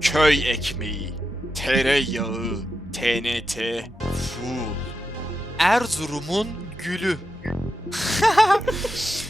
köy ekmeği, tereyağı, TNT, full. Erzurum'un gülü.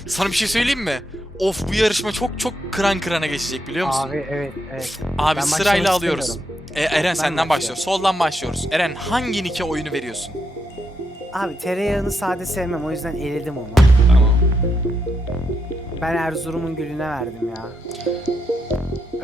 Sana bir şey söyleyeyim mi? Of bu yarışma çok çok kıran kırana geçecek biliyor musun? Abi, Abi evet evet. Ben başlamak sırayla alıyoruz. E, Eren Ben senden başlıyor. Soldan başlıyoruz. Eren hangi nike oyunu veriyorsun? Abi tereyağını sade sevmem o yüzden eledim onu. Tamam. Ben Erzurum'un gülüne verdim ya.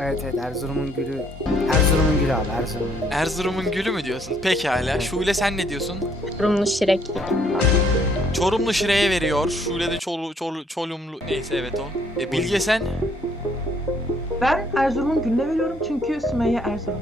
Evet evet Erzurum'un gülü. Erzurum'un gülü abi Erzurum'un gülü. Erzurum'un gülü mü diyorsun? Pekala. Şule sen ne diyorsun? Rumlu Şirek. Çorumlu Şire'ye veriyor. Şule de Çorlu, Çorlu, Çorumlu... Neyse evet o. E, Bilge sen? Ben Erzurum'un gülüne veriyorum çünkü Sümeyye Erzurum.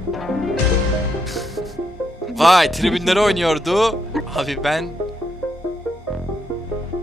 Vay tribünlere oynuyordu. Abi ben...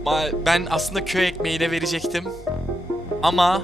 Ma- Ben aslında köy ekmeğiyle verecektim. Ama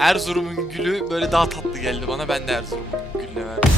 Erzurum'un gülü böyle daha tatlı geldi bana. Ben de Erzurum'un gülüne verdim.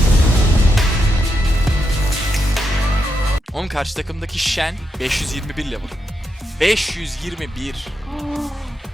Onun karşı takımdaki Shen 521 level. 521.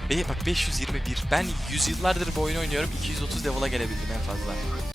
Be bak 521. Ben yüzyıllardır bu oyunu oynuyorum. 230 level'a gelebildim en fazla.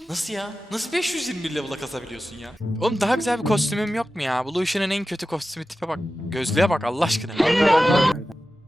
Nasıl ya? Nasıl 521 level'a kasabiliyorsun ya? Oğlum daha güzel bir kostümüm yok mu ya? Bu Lucian'ın en kötü kostümü tipe bak. Gözlüğe bak Allah aşkına.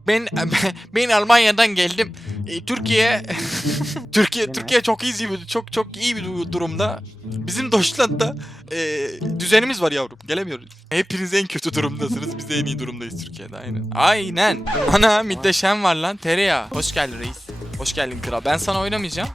Ben ben Almanya'dan geldim. E, Türkiye Türkiye Türkiye çok iyi bir çok çok iyi bir du- durumda. Bizim Deutschland'da e, düzenimiz var yavrum. Gelemiyoruz. Hepiniz en kötü durumdasınız. Biz de en iyi durumdayız Türkiye'de aynen. Aynen. Ana midde şen var lan. Tereyağı. Hoş geldin reis. Hoş geldin kral. Ben sana oynamayacağım.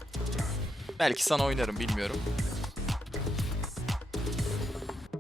Belki sana oynarım bilmiyorum.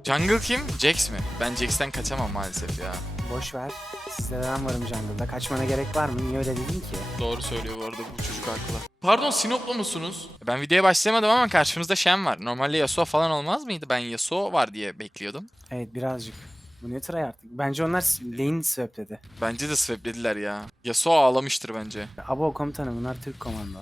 Jungle kim? Jax mi? Ben Jax'ten kaçamam maalesef ya. Boş ver. Sizde ben varım jungle'da. Kaçmana gerek var mı? Niye öyle dedin ki? Doğru söylüyor bu arada bu çocuk haklı. Pardon Sinoplu musunuz? Ben videoya başlamadım ama karşımızda Shen var. Normalde Yasuo falan olmaz mıydı? Ben Yasuo var diye bekliyordum. Evet birazcık. Bu ne try artık? Bence onlar lane swap dedi. Bence de sweplediler ya. Yasuo ağlamıştır bence. Abo komutanım bunlar Türk komando.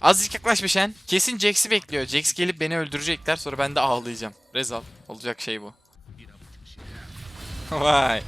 Azıcık yaklaş bir Shen. Kesin Jax'i bekliyor. Jax gelip beni öldürecekler sonra ben de ağlayacağım. Rezal. Olacak şey bu. Vay.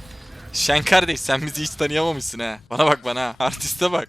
Shen kardeş sen bizi hiç tanıyamamışsın ha. Bana bak bana. Artiste bak.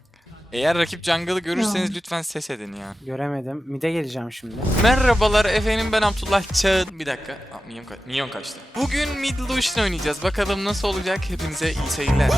Eğer rakip jungle'ı görürseniz lütfen ses edin ya. Göremedim. Mid'e geleceğim şimdi. Merhabalar efendim ben Abdullah Çağın. Bir dakika. Aa, minyon, ka- minyon kaçtı. Bugün Mid Lucian oynayacağız. Bakalım nasıl olacak. Hepinize iyi seyirler.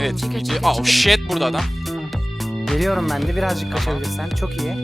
Evet. Midi... Oh shit burada adam. Geliyorum ben de birazcık kaçabilirsen. Çok iyi.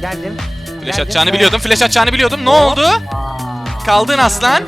Geldim. Flash atacağını biliyordum. Flash atacağını biliyordum. Ne oldu? Kaldın aslan.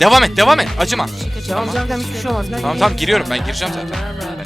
Devam et, devam et. Acıma. Tamam tamam hiçbir şey olmaz. Tamam tamam giriyorum. Ben gireceğim zaten.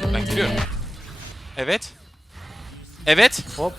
Ben, ben giriyorum. Evet. Evet. Hop.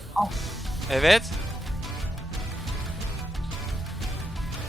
Evet.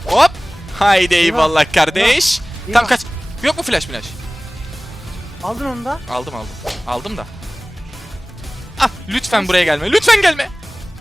Hop. Haydi eyvallah kardeş. Tam kaç. Yok mu flash flash? Aldın onu da. Aldım aldım. Aldım da. Ah lütfen buraya gelme. Lütfen gelme.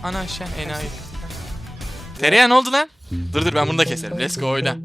Ana şen enayi. Tereyağı ne oldu lan? Dur dur ben bunu da keserim. Let's go oyna.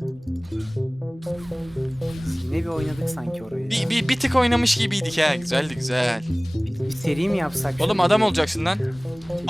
Yine bir oynadık sanki orayı. Bir, bir, bir tık oynamış gibiydik ha. Güzeldi güzel. Bir, bir seri mi yapsak? Oğlum adam olacaksın lan.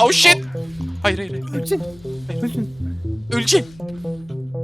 Oh shit. Hayır hayır. hayır. Ölsün. Ölsün. Öleceğim.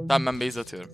Tamam ben base atıyorum.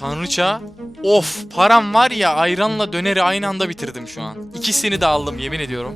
Tanrıça. Of param var ya ayranla döneri aynı anda bitirdim şu an. İkisini de aldım yemin ediyorum.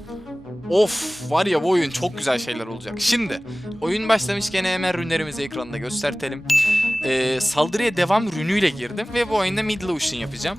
Of var ya bu oyun çok güzel şeyler olacak. Şimdi oyun başlamışken hemen rünlerimizi ekranda göstertelim. Ee, saldırıya devam rünüyle girdim ve bu oyunda Mid Lucian yapacağım.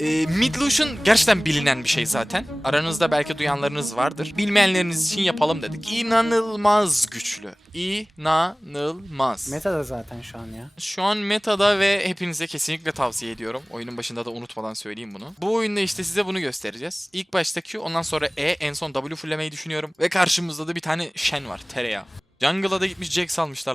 Ee, Mid Lucian gerçekten bilinen bir şey zaten. Aranızda belki duyanlarınız vardır. Bilmeyenleriniz için yapalım dedik. İnanılmaz güçlü. İnanılmaz. Meta da zaten şu an ya. Şu an metada ve hepinize kesinlikle tavsiye ediyorum. Oyunun başında da unutmadan söyleyeyim bunu. Bu oyunda işte size bunu göstereceğiz. İlk başta Q, ondan sonra E, en son W fulllemeyi düşünüyorum. Ve karşımızda da bir tane Shen var, tereyağı. Jungle'a da gitmiş Jax almışlar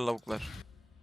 lavuklar.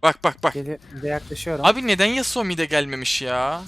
Bak bak bak. Bir de yaklaşıyorum. Abi neden Yasuo mid'e gelmemiş ya?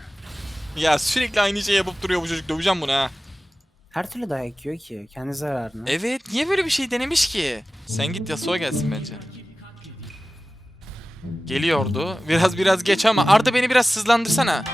ya sürekli aynı şey yapıp duruyor bu çocuk. Döveceğim bunu ha. Her türlü dayak yiyor ki. Kendi zararına. Evet, niye böyle bir şey denemiş ki? Sen git Yasuo gelsin bence. Geliyordu. Biraz biraz geç ama Arda beni biraz sızlandırsana.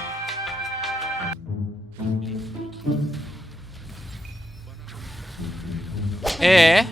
E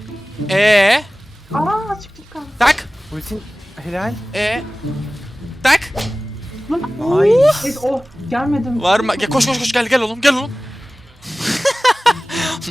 E Aa dur kaldı. tak Ultin helal. E tak Ay. Neyse oh gelmedim. Var mı? Gel, koş koş koş gel gel oğlum gel oğlum.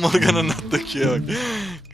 Morgan'ın attığı bak.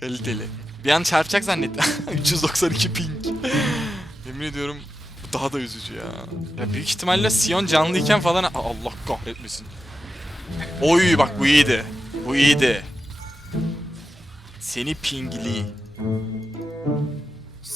Kaliteli. Bir an çarpacak zannettim. 392 ping. Yemin ediyorum bu daha da üzücü ya. ya. Büyük ihtimalle Sion canlıyken falan Aa, Allah kahretmesin. Oy bak bu iyiydi. Bu iyiydi. Seni pingli.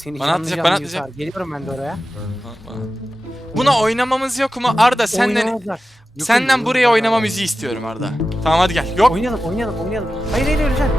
Seni Bana canlı bana yutar. atacak. Geliyorum ben de oraya. Buna oynamamız yok mu Arda senden Oynamazlar. Yok, senden yok, buraya yok. oynama müziği istiyorum Arda. Tamam hadi gel. Yok. Oynayalım oynayalım oynayalım. Hayır hayır öleceğim.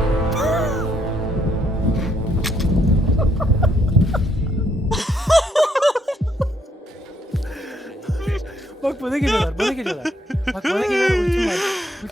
Bak bana geliyorlar bana geliyorlar. Bak bana geliyorlar ultim var.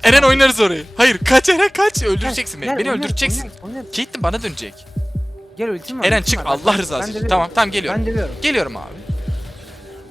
Eren oynarız orayı. Hayır kaç Eren kaç. Öldüreceksin beni. Gel, Beni oynarız, öldüreceksin. oynarız, oynarız. Caitlyn bana dönecek. Gel ultim var. Eren ultim çık var. Allah rızası için. Tamam tamam geliyorum. Ben de veriyorum. Geliyorum abi.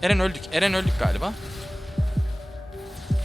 Eren öldük. Eren öldük galiba.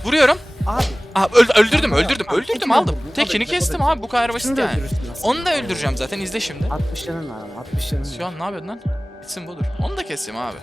Vuruyorum. Abi. Aha öl- öldürdüm öldürdüm Tamam, öldürdüm tekini aldım. da- Tekini da- kestim abi bu kadar basit da yani. öldürürsün aslında. Onu da öldüreceğim zaten izle şimdi. 60 canın var ama 60 canın Şu var. an ne yapıyorsun lan? Bitsin budur. Onu da keseyim abi.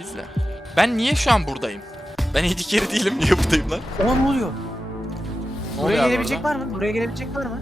İzle. Ben niye şu an buradayım? Ben AD carry değilim. Niye buradayım lan? Aa ne oluyor? Ne Buraya abi gelebilecek orada? var mı? Buraya gelebilecek var mı?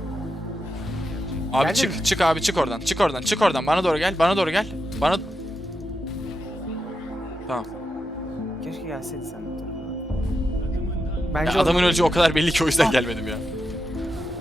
Abi Geldin çık mi? çık abi çık oradan. Çık oradan. Çık oradan. Bana doğru gel. Bana doğru gel. Bana Tamam. Keşke gelseydin sen bu tarafa. Bence Ya adamın öleceği o kadar belli ki o yüzden gelmedim ya.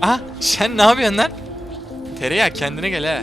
Aha sen ne yapıyorsun lan? Tereyağı kendine gel he.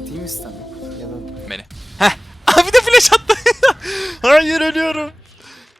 Atayım mı sana? Ya da Beni. Heh. Abi de flash attı. Hayır ölüyorum.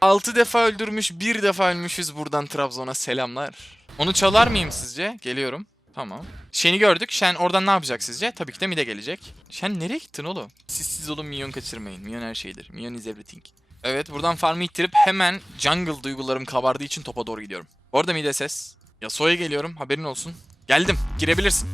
6 defa öldürmüş, bir defa ölmüşüz buradan Trabzon'a selamlar. Onu çalar mıyım sizce? Geliyorum. Tamam. Shen'i gördük. Shen oradan ne yapacak sizce? Tabii ki de mid'e gelecek. Shen nereye gittin oğlum? Siz siz olun minyon kaçırmayın. Minyon her şeydir. Minyon is everything. Evet buradan farmı ittirip hemen jungle duygularım kabardığı için topa doğru gidiyorum. Orada mid'e ses. Yasuo'ya geliyorum haberin olsun. Geldim. Girebilirsin.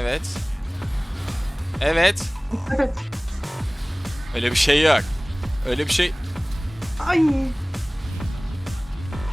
Evet. Evet. Evet. Öyle bir şey yok. Öyle bir şey. Ay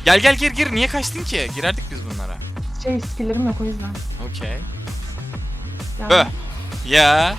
Gel gel gir gir. Niye kaçtın ki? Girerdik biz bunlara. şey skillerim yok o yüzden. Okey. Yani, Öh. Ya.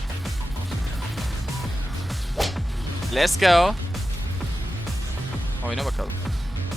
Let's go. Oyna bakalım.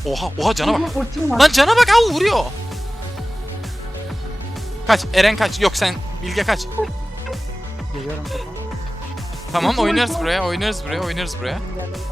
Oha oha cana bak. Ultim var. Lan cana bak al vuruyor. Kaç Eren kaç. Yok sen Bilge kaç. geliyorum. Tamam oynarız buraya oynarız buraya oynarız buraya.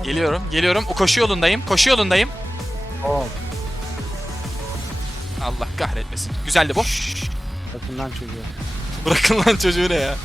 Geliyorum geliyorum. O koşu yolundayım. Koşu yolundayım. Oo. Allah kahretmesin. Güzeldi bu. Bakın lan çocuğu. Bırakın lan çocuğu ne ya.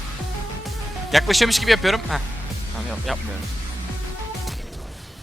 Yaklaşıyormuş gibi yapıyorum. Heh. Tamam yap, yapmıyorum.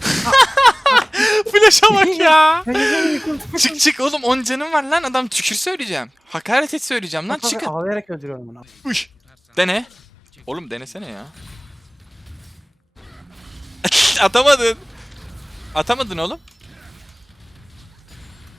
Flash'a bak ya. çık çık oğlum 10 canım var lan adam tükür söyleyeceğim. Hakaret et söyleyeceğim lan çıkın. Ağlayarak öldürüyorum bunu. Uş. Dene. Oğlum denesene ya. Atamadın. Atamadın oğlum.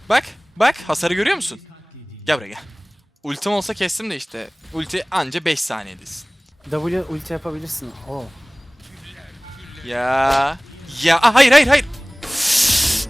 Bak bak hasarı görüyor musun? Gel buraya gel. Ultim olsa kestim de işte. Ulti anca 5 saniyedesin. W ulti yapabilirsin. Oo. Ya. Ya Aa, hayır hayır hayır.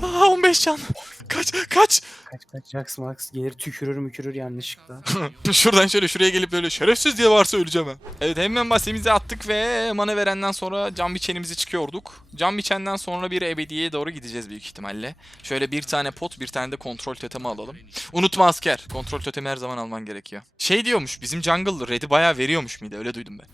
Aa, 15 can. Kaç kaç. Kaç kaç Jax Max gelir tükürür mükürür yanlışlıkla. Şuradan şöyle şuraya gelip böyle şerefsiz diye varsa öleceğim ben. Evet hemen basemizi attık ve mana verenden sonra can biçenimizi çıkıyorduk. Can biçenden sonra bir ebediye doğru gideceğiz büyük ihtimalle. Şöyle bir tane pot bir tane de kontrol totemi alalım. Unutma asker. Kontrol totemi her zaman alman gerekiyor. Şey diyormuş bizim jungle red'i bayağı veriyormuş mıydı öyle duydum ben.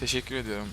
Teşekkür ediyorum.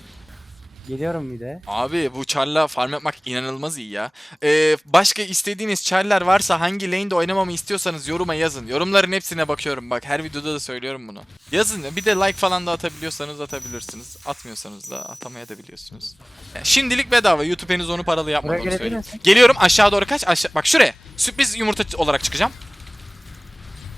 Geliyorum bir de. Abi bu charla farm yapmak inanılmaz iyi ya. Ee, başka istediğiniz charlar varsa hangi lane'de oynamamı istiyorsanız yoruma yazın. Yorumların hepsine bakıyorum bak her videoda da söylüyorum bunu. Yazın bir de like falan da atabiliyorsanız atabilirsiniz. Atmıyorsanız da atamaya da biliyorsunuz. Yani şimdilik bedava YouTube henüz onu paralı yapmadı onu söyleyeyim. Geliyorum aşağı doğru kaç aşağı bak şuraya. Sürpriz yumurta olarak çıkacağım.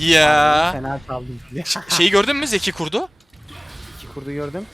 Ya Fena çaldım. şeyi gördün mü Zeki kurdu? İki kurdu gördüm.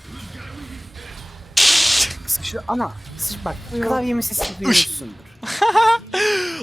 Sıçra ana. Sıç bak. Klavyemi sesini duymuşsundur.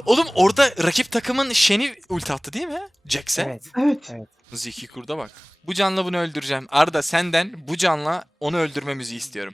Oğlum orada rakip takımın Shen'i ulti attı değil mi? Jax'e. Evet. Evet. Zeki kurda bak. Bu canla bunu öldüreceğim. Arda senden bu canla onu öldürmemizi istiyorum.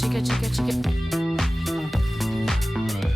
Chicka chicka chicka.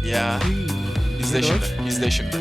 Ya. İzle şimdi. İzle şimdi.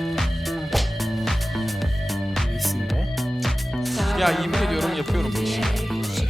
Ya yemin ediyorum yapıyorum bu işi.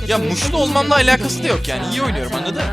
Ya muşlu olmamla alakası da yok yani. İyi oynuyorum anladın?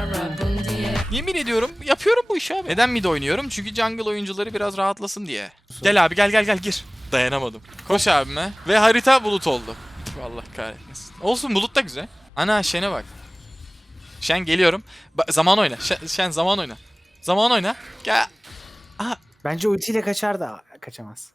Yemin ediyorum yapıyorum bu işi abi. Neden mid oynuyorum? Çünkü jungle oyuncuları biraz rahatlasın diye. Gel abi gel gel gel gir. Dayanamadım. Koş abime. Ve harita bulut oldu. Allah kahretmesin. Olsun bulut da güzel. Ana Şen'e bak. Şen geliyorum. Ba- zaman oyna. Şen, Şen zaman oyna. Zaman oyna. Gel. Bence ultiyle kaçar da kaçamaz.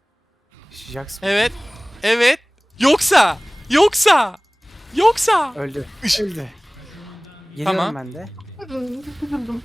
Jax Evet. Evet. Yoksa. Yoksa. Yoksa. öldü. Iş. Öldü. Geliyorum Tamam. ben de. Üzüldüm.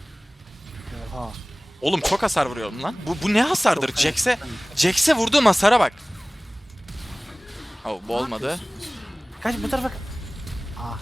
Oha. Oğlum çok hasar vuruyorum lan. Bu, bu ne hasardır? Jax'e Jax'e vurduğum hasara bak. Oh, bu olmadı. Kaç bu tarafa. Ah.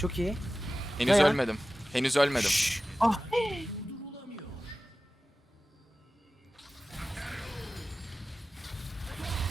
Çok iyi. Henüz ya? ölmedim. Henüz ölmedim. Şşş. Ah.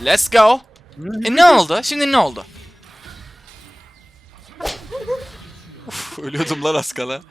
Let's go. E ne oldu? Şimdi ne oldu? Uf, ölüyordum lan az kala.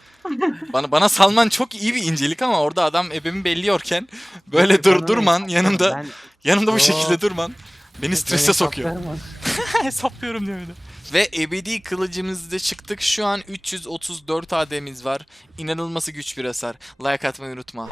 Bana bana salman çok iyi bir incelik ama orada adam ebemi belliyorken böyle dur durman ne? yanında Ben- yanında bu şekilde durman beni strese sokuyor. Hesaplıyorum diyor öyle. Ve ebedi kılıcımızda çıktık. Şu an 334 AD'miz var. İnanılması güç bir hasar. Like atmayı unutma.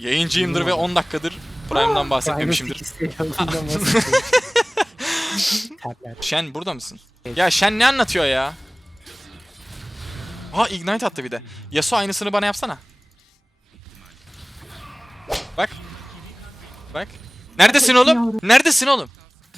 Yayıncıyımdır ve 10 dakikadır Prime'dan bahsetmemişimdir. Shen burada mısın? Ya Shen ne anlatıyor ya? Aa Ignite attı bir de. Yasuo aynısını bana yapsana. Bak. Bak. Neredesin oğlum? Neredesin oğlum?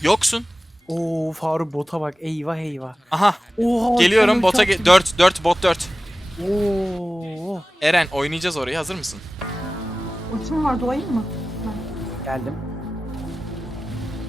Yoksun. Oo Faruk bota bak. Eyvah eyvah. Aha. Oha. Geliyorum bota ge 4 4 bot 4. Oo. Eren oynayacağız orayı. Hazır mısın? Ultim var dolayayım mı? Geldim.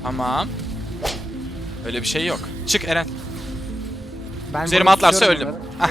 Tamam. Öyle bir şey yok. Çık Eren. Ben Üzerime atlarsa öldüm. Ah.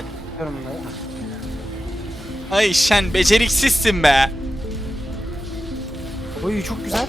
Ay Shen beceriksizsin be. Oy çok güzel.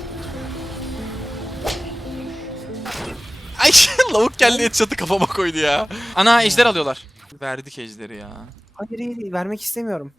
Ay lavuk geldi headshot'ı kafama koydu ya. Ana ejder alıyorlar. Verdik ejderi ya. Hayır hayır vermek istemiyorum.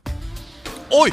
Oy!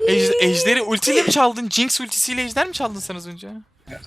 Ej- ejderi ultiyle mi çaldın? Jinx ultisiyle ejder mi çaldın sen az önce?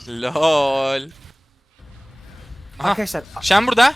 Lol. Aha. Arkadaşlar Shen burada.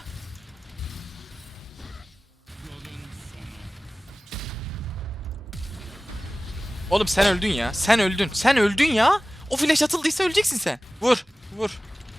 Oğlum sen öldün ya. Sen öldün. Sen öldün ya. O flash atıldıysa öleceksin sen. Vur. Vur.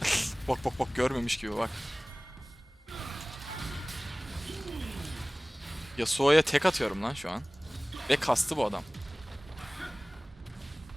bak bak bak görmemiş gibi bak. Yasuo'ya tek atıyorum lan şu an. Ve kastı bu adam.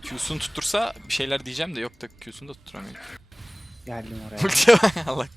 Q'sunu tuttursa bir şeyler diyeceğim de yok da Q'sunu da tutturamıyor. geldim oraya. Ultiye bak Allah.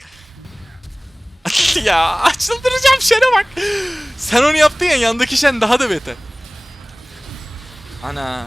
ya çıldıracağım şene bak. Sen onu yaptın ya yandaki şen daha da beter. Ana.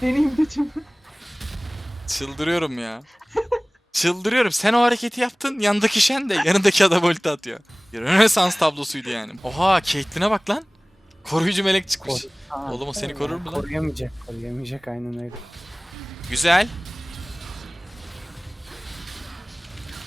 Deneyim dedim. Çıldırıyorum ya. Çıldırıyorum. Sen o hareketi yaptın. Yandaki şen de yanındaki adam ulti atıyor. Bir Rönesans tablosuydu yani. Oha Caitlyn'e bak lan. Koruyucu melek çıkmış. Koru- Aa, Oğlum o seni korur mu lan? Koruyamayacak. Koruyamayacak aynen öyle. Güzel.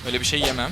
Öyle bir şey yemem.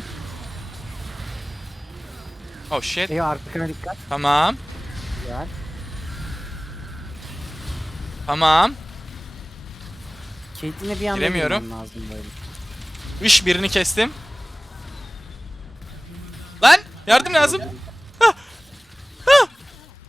Oh shit. Eyvah arkana dikkat. Tamam. Güzel. Tamam. Caitlyn'e bir anda Giremiyorum. girmem lazım böyle. Üç birini kestim. Lan yardım lazım.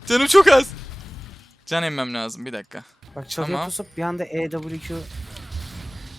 Canım çok az. Can emmem lazım bir dakika. Bak çalıyor Tamam. pusup bir anda EWQ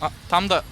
Aa, tam da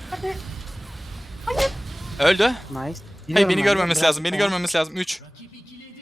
öldü. nice. Hayır beni görmemesi lazım. Beni daha- görmemesi lazım. 3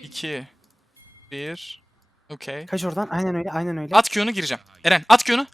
2 1 Okey. Kaç oradan aynen öyle aynen öyle. At Q'nu gireceğim. Eren at Q'nu.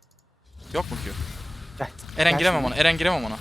Yok mu Q? Gel. Eren Gel giremem şimdi. ona. Eren giremem ona.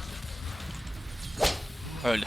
Öldü.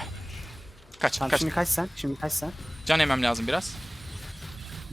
Kaç Tamam kaç. şimdi kaç sen? Şimdi kaç sen? Can yemem lazım biraz.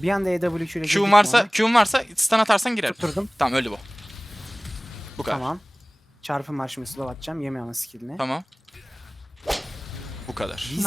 Bir anda EWQ ile girdik Q'un varsa. Q'un varsa stun atarsan girer. Tutturdum. Tamam öldü bu. Bu kadar. Tamam. Çarpı var şimdi slow atacağım. Yeme ama skill'ini. Tamam. Bu kadar. Biz.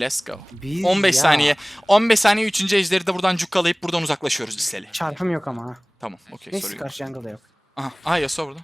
Let's go. biz 15 ya. saniye. 15 saniye 3. ejderi de buradan cukkalayıp buradan uzaklaşıyoruz listeli. Çarpım yok ama ha. Tamam okey Neyse sorun yok. karşı jungle'da yok. Aha, aha Yasuo burada.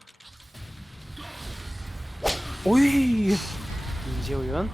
Oy! İnce oyun.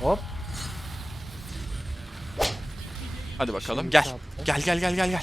Hop. Hadi bakalım gel. Gel gel gel gel gel.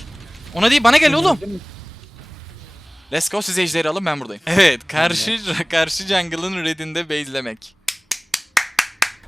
Ona değil bana gel oğlum. Let's go siz ejderi alın ben buradayım. Evet karşı karşı jungle'ın redinde base'lemek.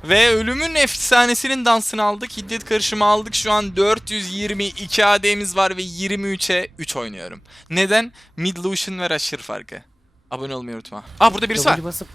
Ve ölümün efsanesinin dansını aldık. Hiddet karışımı aldık. Şu an 422 AD'miz var ve 23'e 3 oynuyorum. Neden? Mid Lucian ve Rusher farkı. Abone olmayı unutma. Aa burada birisi var. Basıp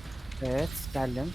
evet geldim.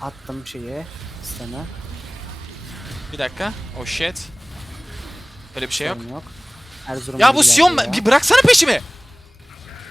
Attım şeyi sana. Bir dakika. Oh shit. Öyle bir şey yok. Sorun yok. Erzurum Ya bu Sion bir bıraksana peşimi.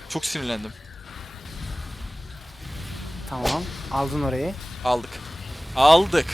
Çok sinirlendim. Tamam. Aldın orayı. Aldık. Aldık.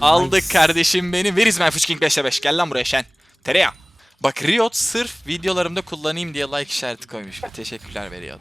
Aldık Nice. kardeşim benim. Where is my Fuchking 5'te 5? Gel lan buraya Şen. Tereyağı. Bak Riot sırf videolarımda kullanayım diye like işareti koymuş. Teşekkürler Riot.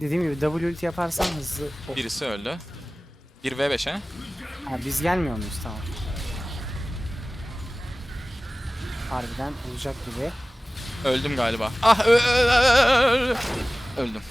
Dediğim gibi W ulti yaparsan hızlı. Oh. Birisi öldü. 1v5 he? Ha, biz gelmiyor muyuz? Tamam. Harbiden olacak gibi. Öldüm galiba. Ah öldüm.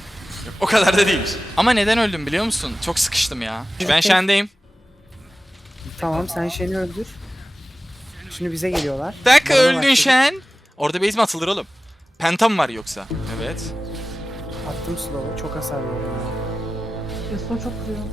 O kadar da değilmiş. Ama neden öldüm biliyor musun? Çok sıkıştım ya. Ben Shen'deyim. Tamam sen şeyini öldür. Şimdi bize geliyorlar. Bana öldün. Shen. Orada base mi atılır oğlum? Pentam var yoksa. Evet. Attım slow'u. Çok hasar veriyor ya. Yasuo çok vuruyor.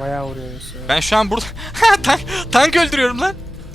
Bayağı vuruyor Yasuo. Ben şu an burada tank, tank öldürüyorum lan.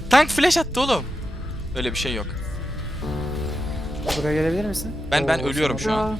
Tank flash attı oğlum. Öyle bir şey yok. Buraya gelebilir misin? Ben- ben Oo, ölüyorum Şu an.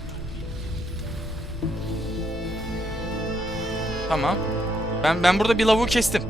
Tamam. Ben ben burada bir lavuğu kestim.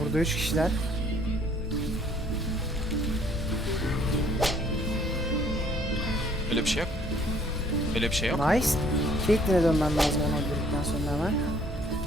Burada 3 kişiler. Bir şey yok. Öyle bir şey yok. Nice. Caitlyn'e dönmem lazım onu öldürdükten sonra hemen.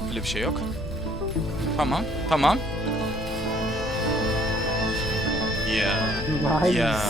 Öyle bir şey yok. Tamam. Tamam. Ya. Nice. Ya.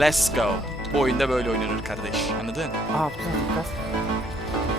Let's go. Bu oyunda böyle oynanır kardeş. Anladın? Aa.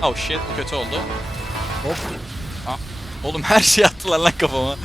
Oh shit bu kötü oldu. Hop. Oğlum her şey attılar lan kafama.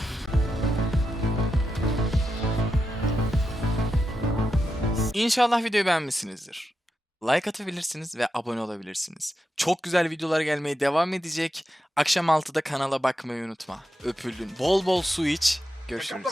İnşallah videoyu beğenmişsinizdir. Like atabilirsiniz ve abone olabilirsiniz. Çok güzel videolar gelmeye devam edecek. Akşam 6'da kanala bakmayı unutma. Öpüldün. Bol bol su iç. Görüşürüz.